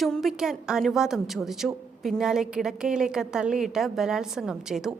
ചുംബിക്കാൻ അനുവാദം ചോദിച്ചു. പിന്നാലെ കിടക്കയിലേക്ക് തള്ളിയിട്ട് ബലാത്സംഗം ചെയ്തു.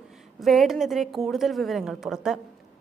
വേടനെതിരെ കൂടുതൽ വിവരങ്ങൾ പുറത്ത്.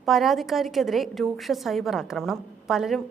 പരാതിക്കാരിക്കെതിരെ രൂക്ഷ സൈബർ ആക്രമണം. പലരും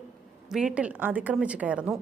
വീട്ടിൽ അതിക്രമിച്ചു കയറുന്നു.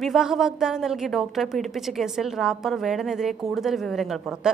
വിവാഹ വാഗ്ദാനം നൽകി ഡോക്ടറെ പീഡിപ്പിച്ച കേസിൽ റാപ്പർ വേടനെതിരെ കൂടുതൽ വിവരങ്ങൾ പുറത്ത്.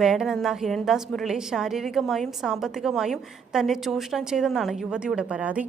വേടൻ എന്ന ഹിരൺദാസ് മുരളി ശാരീരികമായും സാമ്പത്തികമായും തന്നെ ചൂഷണം ചെയ്തെന്നാണ് യുവതിയുടെ പരാതി.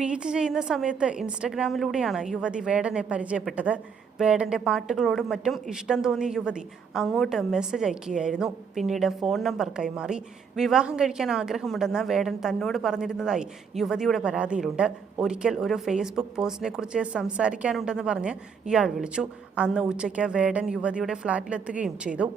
പി ചെയ്യുന്ന സമയത്ത് ഇൻസ്റ്റഗ്രാമിലൂടെയാണ് യുവതി വേടനെ പരിചയപ്പെട്ടത്. വേടന്റെ പാട്ടുകളോടും മറ്റും ഇഷ്ടം തോന്നിയ യുവതി അങ്ങോട്ട് മെസ്സേജ് അയക്കുകയായിരുന്നു. പിന്നീട് ഫോൺ നമ്പർ കൈമാറി. വിവാഹം കഴിക്കാൻ ആഗ്രഹമുണ്ടെന്ന് വേടൻ തന്നോട് പറഞ്ഞിരുന്നതായി യുവതിയുടെ പരാതിയിലുണ്ട്. ഒരിക്കൽ ഒരു ഫേസ്ബുക്ക് പോസ്റ്റിനെക്കുറിച്ച് സംസാരിക്കാനുണ്ടെന്ന് പറഞ്ഞ് ഇയാൾ വിളിച്ചു. അന്ന് ഉച്ചയ്ക്ക് വേടൻ യുവതിയുടെ ഫ്ലാറ്റിലെത്തുകയും ചെയ്തു.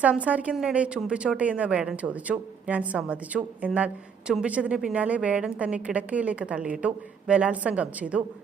സംസാരിക്കുന്നതിനിടെ ചുംബിച്ചോട്ടെ എന്ന് വേടൻ ചോദിച്ചു. ഞാൻ സമ്മതിച്ചു. എന്നാൽ ചുംബിച്ചതിന് പിന്നാലെ വേടൻ തന്നെ കിടക്കയിലേക്ക് തള്ളിയിട്ടു ബലാത്സംഗം ചെയ്തു.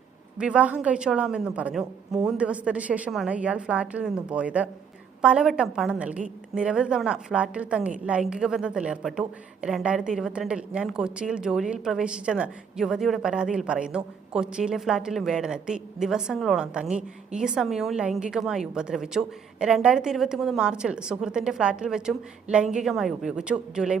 വിവാഹം കഴിച്ചോളാമെന്നും പറഞ്ഞു. മൂന്ന് ദിവസത്തിന് ശേഷമാണ് ഇയാൾ ഫ്ലാറ്റിൽ നിന്നും പോയത്. പലവട്ടം പണം നൽകി നിരവധി തവണ ഫ്ളാറ്റിൽ തങ്ങി ലൈംഗിക ബന്ധത്തിൽ ഏർപ്പെട്ടു. രണ്ടായിരത്തി ഇരുപത്തിരണ്ടിൽ ഞാൻ കൊച്ചിയിൽ ജോലിയിൽ പ്രവേശിച്ചെന്ന് യുവതിയുടെ പരാതിയിൽ പറയുന്നു. കൊച്ചിയിലെ ഫ്ളാറ്റിലും വേടനെത്തി ദിവസങ്ങളോളം തങ്ങി ഈ സമയവും ലൈംഗികമായി ഉപദ്രവിച്ചു. രണ്ടായിരത്തി ഇരുപത്തിമൂന്ന് മാർച്ചിൽ സുഹൃത്തിന്റെ ഫ്ളാറ്റിൽ വെച്ചും ലൈംഗികമായി ഉപയോഗിച്ചു. ജൂലൈ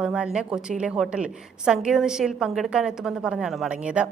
പതിനാലിന് കൊച്ചിയിലെ ഹോട്ടലിൽ സംഗീത നിശയിൽ പങ്കെടുക്കാനെത്തുമെന്ന് പറഞ്ഞാണ് മടങ്ങിയത്.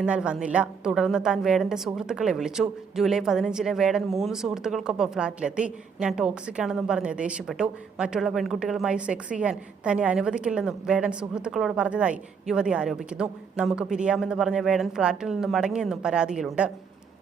എന്നാൽ വന്നില്ല. തുടർന്ന് താൻ വേടന്റെ സുഹൃത്തുക്കളെ വിളിച്ചു. ജൂലൈ പതിനഞ്ചിന് വേടൻ മൂന്ന് സുഹൃത്തുക്കൾക്കൊപ്പം ഫ്ളാറ്റിലെത്തി ഞാൻ ടോക്സിക് ആണെന്നും പറഞ്ഞ് ദേഷ്യപ്പെട്ടു. മറ്റുള്ള പെൺകുട്ടികളുമായി സെക്സ് ചെയ്യാൻ തന്നെ അനുവദിക്കില്ലെന്നും വേടൻ സുഹൃത്തുക്കളോട് പറഞ്ഞതായി യുവതി ആരോപിക്കുന്നു. നമുക്ക് പിരിയാമെന്ന് പറഞ്ഞ വേടൻ ഫ്ളാറ്റിൽ നിന്നും മടങ്ങിയെന്നും പരാതിയിലുണ്ട്.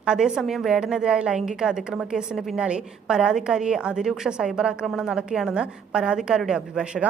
അതേസമയം വേടനെതിരായ ലൈംഗിക അതിക്രമ കേസിന് പിന്നാലെ പരാതിക്കാരിയെ അതിരൂക്ഷ സൈബർ ആക്രമണം നടക്കുകയാണെന്ന് പരാതിക്കാരുടെ അഭിഭാഷക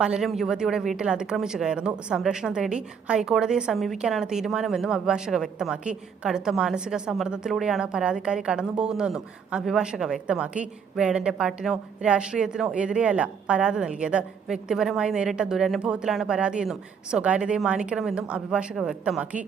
പലരും യുവതിയുടെ വീട്ടിൽ അതിക്രമിച്ചു കയറുന്നു. സംരക്ഷണം തേടി ഹൈക്കോടതിയെ സമീപിക്കാനാണ് തീരുമാനമെന്നും അഭിഭാഷക വ്യക്തമാക്കി. കടുത്ത മാനസിക സമ്മർദ്ദത്തിലൂടെയാണ് പരാതിക്കാരി കടന്നുപോകുന്നതെന്നും അഭിഭാഷക വ്യക്തമാക്കി. വേടന്റെ പാട്ടിനോ രാഷ്ട്രീയത്തിനോ എതിരെയല്ല പരാതി നൽകിയത്. വ്യക്തിപരമായി നേരിട്ട ദുരനുഭവത്തിലാണ് പരാതിയെന്നും സ്വകാര്യതയെ മാനിക്കണമെന്നും അഭിഭാഷക വ്യക്തമാക്കി.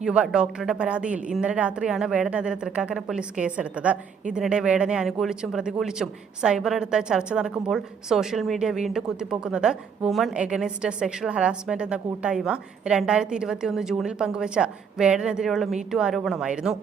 യുവ ഡോക്ടറുടെ പരാതിയിൽ ഇന്നലെ രാത്രിയാണ് വേടനെതിരെ തൃക്കാക്കര പോലീസ് കേസെടുത്തത്. ഇതിനിടെ വേടനെ അനുകൂലിച്ചും പ്രതികൂലിച്ചും സൈബർ എടുത്ത് ചർച്ച നടക്കുമ്പോൾ സോഷ്യൽ മീഡിയ വീണ്ടും കുത്തിപ്പോക്കുന്നത് വുമൺ എഗനിസ്റ്റ് സെക്ഷൽ ഹറാസ്മെന്റ് എന്ന കൂട്ടായ്മ രണ്ടായിരത്തി ഇരുപത്തിയൊന്ന് ജൂണിൽ പങ്കുവച്ച വേടനെതിരെയുള്ള മീറ്റു ആരോപണമായിരുന്നു.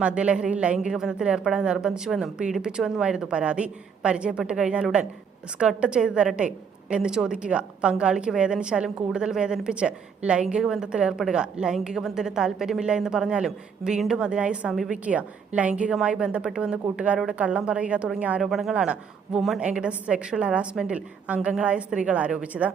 മദ്യലഹരിയിൽ ലൈംഗിക ബന്ധത്തിൽ ഏർപ്പെടാൻ നിർബന്ധിച്ചുവെന്നും പീഡിപ്പിച്ചുവെന്നുമായിരുന്നു പരാതി. പരിചയപ്പെട്ടു കഴിഞ്ഞാൽ ഉടൻ സ്കർട്ട് ചെയ്തു തരട്ടെ എന്ന് ചോദിക്കുക. പങ്കാളിക്ക് വേദനിച്ചാലും കൂടുതൽ വേദനിപ്പിച്ച് ലൈംഗിക ബന്ധത്തിൽ ഏർപ്പെടുക. ലൈംഗിക ബന്ധത്തിന് താല്പര്യമില്ല എന്ന് പറഞ്ഞാലും വീണ്ടും അതിനായി സമീപിക്കുക. ലൈംഗികമായി ബന്ധപ്പെട്ടുവെന്ന് കൂട്ടുകാരോട് കള്ളം പറയുക തുടങ്ങിയ ആരോപണങ്ങളാണ് വുമൺ എഗനസ്റ്റ് സെക്ഷൽ ഹറാസ്മെന്റിൽ അംഗങ്ങളായ സ്ത്രീകൾ ആരോപിച്ചത്.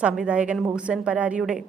സംവിധായകൻ മുഹ്സൻ പരാരിയുടെ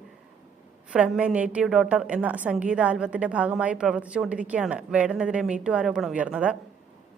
ഫ്രം എ നേറ്റീവ് ഡോട്ടർ എന്ന സംഗീത ആൽബത്തിന്റെ ഭാഗമായി പ്രവർത്തിച്ചുകൊണ്ടിരിക്കെയാണ് വേടനെതിരെ മീറ്റു ആരോപണം ഉയർന്നത്.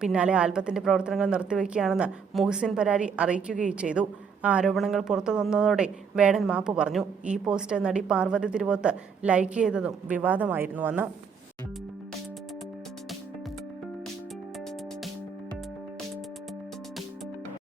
പിന്നാലെ ആൽബത്തിന്റെ പ്രവർത്തനങ്ങൾ നിർത്തിവെക്കുകയാണെന്ന് മുഹ്സിൻ പരാരി അറിയിക്കുകയും ചെയ്തു. ആരോപണങ്ങൾ പുറത്തു വന്നതോടെ വേടൻ മാപ്പ് പറഞ്ഞു. ഈ പോസ്റ്റ് നടി പാർവതി തിരുവോത്ത് ലൈക്ക് ചെയ്തതും വിവാദമായിരുന്നു അന്ന്